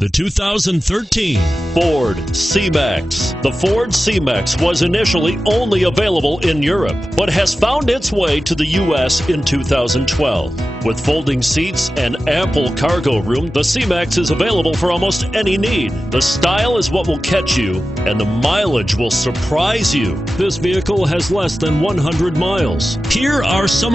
The 2013 Ford C-Max. The Ford C-Max was initially only available in Europe, but has found its way to the U.S. in 2012. With folding seats and ample cargo room, the C-Max is available for almost any need. The style is what will catch you, and the mileage will surprise you. This vehicle has less than 100 miles. Here are some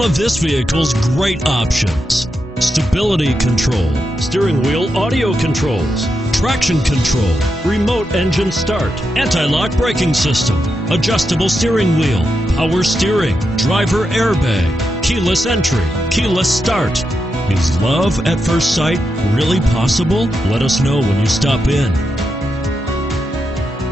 of this vehicle's great options stability control, steering wheel audio controls, traction control, remote engine start, anti-lock braking system, adjustable steering wheel, power steering, driver airbag, keyless entry, keyless start. Is love at first sight really possible? Let us know when you stop in.